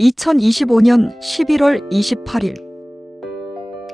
2025년 11월 28일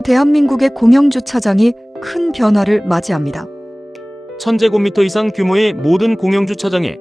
대한민국의 공영주차장이 큰 변화를 맞이합니다. 1000제곱미터 이상 규모의 모든 공영주차장에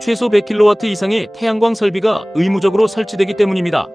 최소 100kW 이상의 태양광 설비가 의무적으로 설치되기 때문입니다.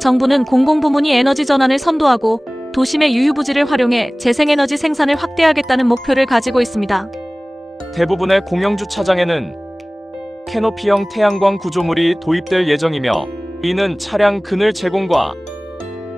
정부는 공공부문이 에너지 전환을 선도하고 도심의 유유부지를 활용해 재생에너지 생산을 확대하겠다는 목표를 가지고 있습니다. 대부분의 공영주차장에는 캐노피형 태양광 구조물이 도입될 예정이며 이는 차량 그늘 제공과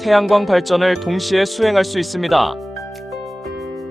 태양광 발전을 동시에 수행할 수 있습니다.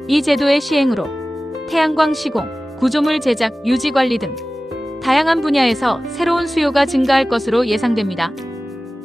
이 제도의 시행으로 태양광 시공, 구조물 제작, 유지 관리 등 다양한 분야에서 새로운 수요가 증가할 것으로 예상됩니다.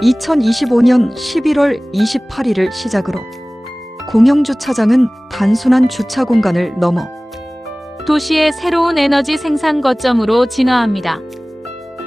2025년 11월 28일을 시작으로 공영주차장은 단순한 주차 공간을 넘어 도시의 새로운 에너지 생산 거점으로 진화합니다.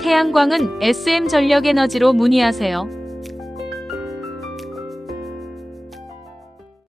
태양광은 SM 전력 에너지로 문의하세요.